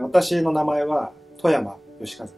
私の名前は富山義和です。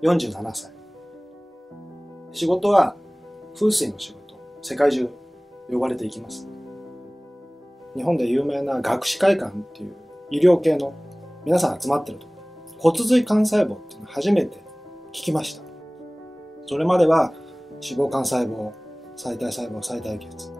47歳。仕事は風水の仕事。世界中呼ばれていきます。日本で有名な学士会館っていう医療系の皆さん集まってるとこ。骨髄幹細胞っていうのを初めて聞きました。それまでは脂肪幹細胞、細体細胞、細体血。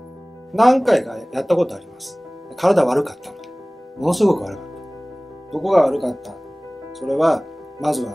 何回かやったことあります。体悪かったので。ものすごく悪かった。どこが悪かった？それは、まずは、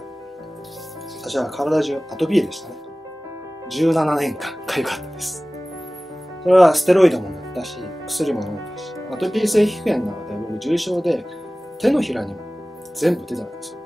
私は体中アトピーでしたね。17年間痒かったです。それはステロイドも塗ったし、薬も飲んだし、アトピー性皮膚炎なので僕重症で手のひらにも全部出たんですよ。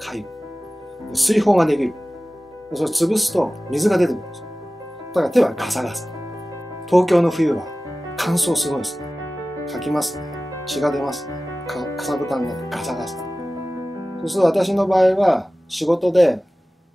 痒い。水泡ができる。それ潰すと水が出てくるんですよ。だから手はガサガサ。東京の冬は乾燥すごいですね。かきますね。血が出ますね。か、かさぶたになってガサガサ。そうすると私の場合は仕事で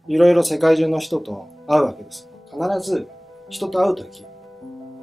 いろいろ世界中の人と会うわけです。必ず人と会うとき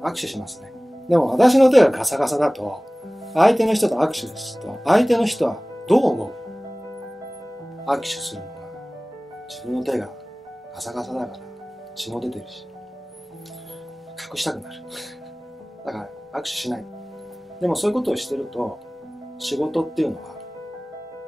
握手しますね。でも私の手がガサガサだと相手の人と握手ですと相手の人はどう思う？握手するのが自分の手がガサガサだから血も出てるし隠したくなるだから握手しないでもそういうことをしてると仕事っていうのは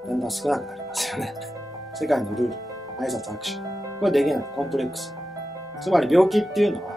だんだん少なくなりますよね。世界のルール挨拶握手。これできない。コンプレックス。つまり病気っていうのは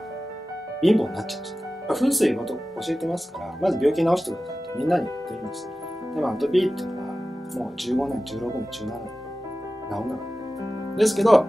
貧乏になっちゃうんです風水のこと教えてますからまず病気治してくださいってみんなに言ってるんです。でもアトピーっていうのはもう15年16年17年治んなかった。ですけど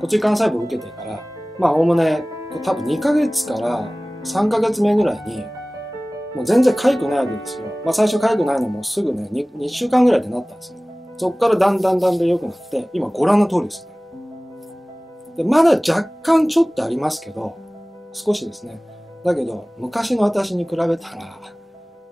骨髄幹細胞を受けてからまあおおむね多分2ヶ月から3ヶ月目ぐらいにもう全然痒くないわけですよ。まあ最初痒くないのもすぐね2、2週間ぐらいでなったんですよ。そっからだんだんだんだん良くなって、今ご覧の通りですね。でまだ若干ちょっとありますけど、少しですね。だけど、昔の私に比べたら、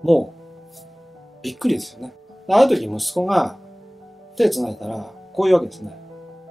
もう、びっくりですよね。ある時息子が手繋いだら、こういうわけですね。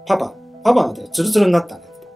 パパ、パパの手がツルツルになったんだって。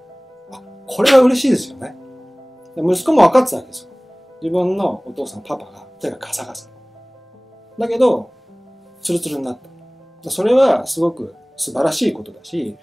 あ、これは嬉しいですよね。息子も分かってたわけですよ。自分のお父さん、パパが手がガサガサ。だけど、ツルツルになった。それはすごく素晴らしいことだし、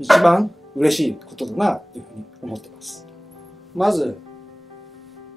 一番嬉しいことだなっていうふうに思ってます。まず、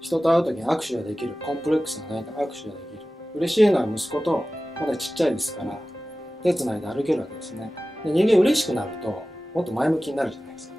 人と会う時に握手ができる。コンプレックスがないから握手ができる。嬉しいのは息子と、まだちっちゃいですから、手繋いで歩けるわけですね。で人間嬉しくなると、もっと前向きになるじゃないですか。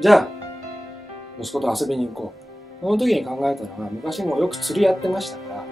じゃあ、息子と遊びに行こう。その時に考えたのは、昔もよく釣りやってましたから、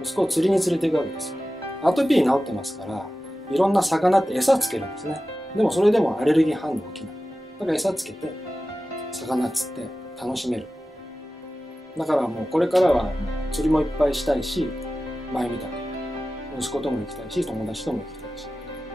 息子を釣りに連れて行くわけですよ。アトピー治ってますから、いろんな魚って餌つけるんですね。でもそれでもアレルギー反応起きない。だから餌つけて、魚釣って楽しめる。だからもうこれからは釣りもいっぱいしたいし、前みたく、息子とも行きたいし、友達とも行きたいし。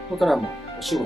それからもうお仕事。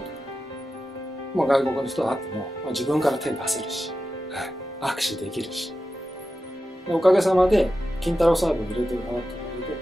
もう外国の人と会っても、まあ、自分から手出せるし、握手できるし。おかげさまで、金太郎細胞入れてもらったおかげで、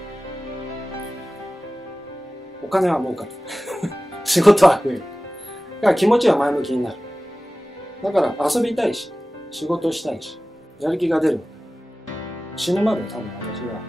お金は儲かる。仕事は増える。だから気持ちは前向きになる。だから遊びたいし、仕事したいし、やる気が出る。死ぬまで多分私は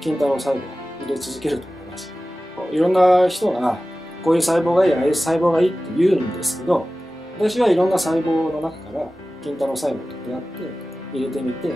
金太郎細胞を入れ続けると思います。いろんな人がこういう細胞がいい、ああいう細胞がいいって言うんですけど、私はいろんな細胞の中から金太郎細胞と出会って入れてみて、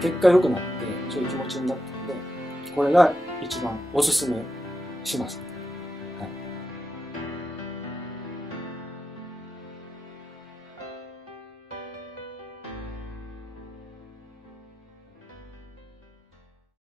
結果良くなって、そういう気持ちになったので、これが一番おすすめします。